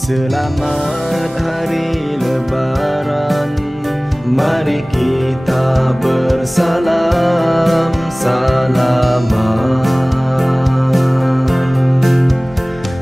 Selamat hari lebaran. Mari kita bersalam. Salaman.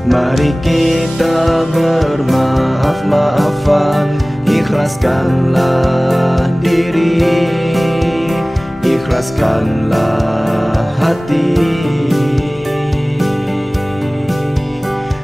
Mari kita bermaaf-maafan. Ikhlaskanlah diri. Ikhlaskanlah hati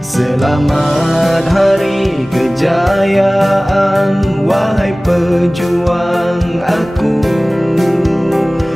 Selamat hari kejayaan Wahai pejuang aku.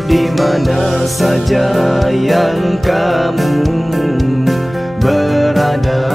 Di mana saja yang kamu berada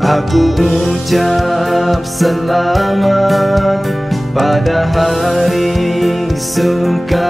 Aku ucap selamat pada hari sukaria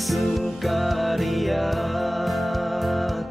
sukaria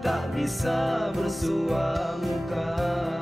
tak bisa bersuah muka.